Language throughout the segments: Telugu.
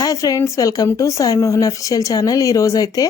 Hi friends welcome to Sai Mohan official channel ఈ రోజు అయితే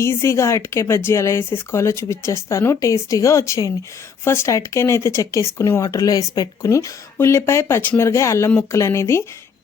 ఈజీగా అటికే బజ్జీ ఎలా వేసేసుకోవాలో చూపించేస్తాను. టేస్టీగా వచ్చేయండి. ఫస్ట్ అటికేని అయితే చెక్కేసుకుని వాటర్లో వేసి పెట్టుకుని ఉల్లిపాయ పచ్చిమిరకాయ అల్లం ముక్కలు అనేది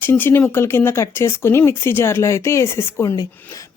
చిన్న చిన్న ముక్కల కింద కట్ చేసుకుని మిక్సీ జార్లో అయితే వేసేసుకోండి.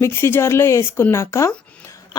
మిక్సీ జార్లో వేసుకున్నాక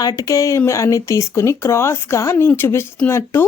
అటికాయ అన్ని తీసుకుని క్రాస్గా నేను చూపిస్తున్నట్టు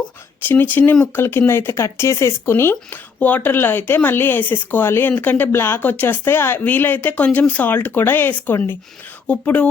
చిన్ని చిన్ని ముక్కల కింద అయితే కట్ చేసేసుకుని వాటర్లో అయితే మళ్ళీ వేసేసుకోవాలి. ఎందుకంటే బ్లాక్ వచ్చేస్తే వీలైతే కొంచెం సాల్ట్ కూడా వేసుకోండి. ఇప్పుడు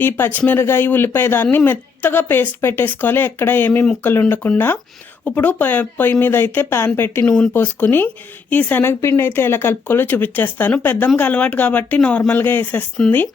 ఈ పచ్చిమిరకాయ ఉల్లిపాయ దాన్ని మెత్తగా పేస్ట్ పెట్టేసుకోవాలి. ఎక్కడ ఏమీ ముక్కలు ఉండకుండా. ఇప్పుడు పొయ్యి పొయ్యి మీద అయితే ప్యాన్ పెట్టి నూనె పోసుకుని ఈ శనగపిండి అయితే ఎలా కలుపుకోవాలో చూపించేస్తాను. పెద్దమ్మకి అలవాటు కాబట్టి నార్మల్గా వేసేస్తుంది.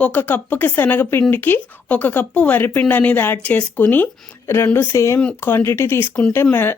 ఒక కప్పుకి శనగపిండికి ఒక కప్పు వరిపిండి అనేది యాడ్ చేసుకుని రెండు సేమ్ క్వాంటిటీ తీసుకుంటే మె-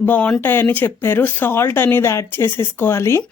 బాగుంటాయని చెప్పారు. సాల్ట్ అనేది యాడ్ చేసేసుకోవాలి.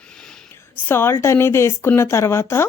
సాల్ట్ అనేది వేసుకున్న తర్వాత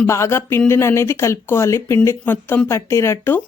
బాగా పిండిని అనేది కలుపుకోవాలి. పిండికి మొత్తం పట్టిరట్టు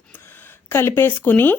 కలిపేసుకుని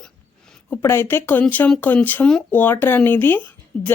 ఇప్పుడైతే కొంచెం కొంచెం వాటర్ అనేది జ-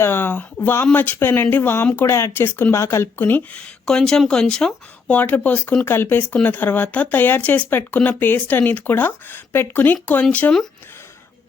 వామ్ మర్చిపోయానండి. వామ్ కూడా యాడ్ చేసుకుని బాగా కలుపుకుని కొంచెం కొంచెం వాటర్ పోసుకుని కలిపేసుకున్న తర్వాత తయారు చేసి పెట్టుకున్న పేస్ట్ అనేది కూడా పెట్టుకుని కొంచెం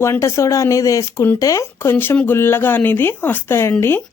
వంట సోడా అనేది వేసుకుంటే కొంచెం గుల్లగా అనేది వస్తాయండి.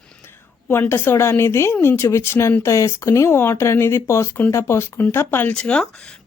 వంట సోడా అనేది నేను చూపించినంత వేసుకుని వాటర్ అనేది పోసుకుంటా పోసుకుంటా పల్చగా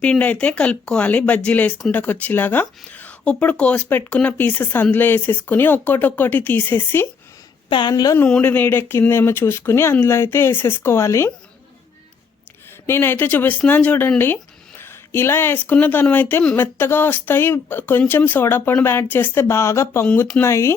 పిండి అయితే కలుపుకోవాలి. బజ్జీలు వేసుకుంటా వచ్చేలాగా ఇప్పుడు కోసి పెట్టుకున్న పీసెస్ అందులో వేసేసుకుని ఒక్కోటి ఒక్కోటి తీసేసి ప్యాన్లో నూనె వేడెక్కిందేమో చూసుకుని అందులో అయితే వేసేసుకోవాలి. నేనైతే చూపిస్తున్నాను చూడండి. ఇలా వేసుకున్న తనమైతే మెత్తగా వస్తాయి. కొంచెం సోడా పొడి యాడ్ చేస్తే బాగా పొంగుతున్నాయి.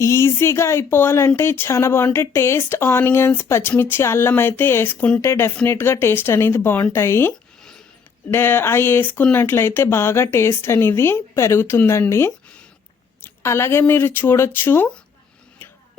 ఈజీగా అయిపోవాలంటే చాలా బాగుంటాయి టేస్ట్ ఆనియన్స్ పచ్చిమిర్చి అల్లం అయితే వేసుకుంటే డెఫినెట్గా టేస్ట్ అనేది బాగుంటాయి. డే అవి వేసుకున్నట్లయితే బాగా టేస్ట్ అనేది పెరుగుతుందండి. అలాగే మీరు చూడొచ్చు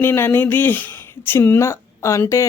నేను అనేది చిన్న అంటే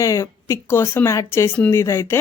పిక్ కోసం యాడ్ చేసింది ఇదైతే.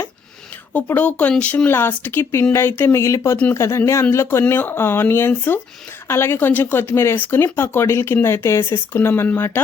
ఇప్పుడు కొంచెం లాస్ట్కి పిండి అయితే మిగిలిపోతుంది కదండి. అందులో కొన్ని ఆనియన్స్ అలాగే కొంచెం కొత్తిమీర వేసుకుని పకోడీల కింద అయితే వేసేసుకున్నాం అనమాట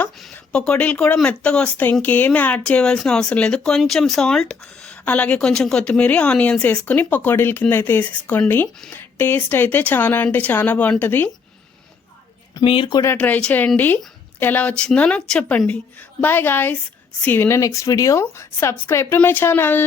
పకోడీలు కూడా మెత్తగా వస్తాయి ఇంకేమి యాడ్ చేయవలసిన అవసరం లేదు. కొంచెం సాల్ట్ అలాగే కొంచెం కొత్తిమీర ఆనియన్స్ వేసుకుని పకోడీల కింద అయితే వేసేసుకోండి. టేస్ట్ అయితే చాలా అంటే చాలా బాగుంటుంది. మీరు కూడా ట్రై చేయండి. ఎలా వచ్చిందో నాకు చెప్పండి. Bye guys see next video subscribe to my channel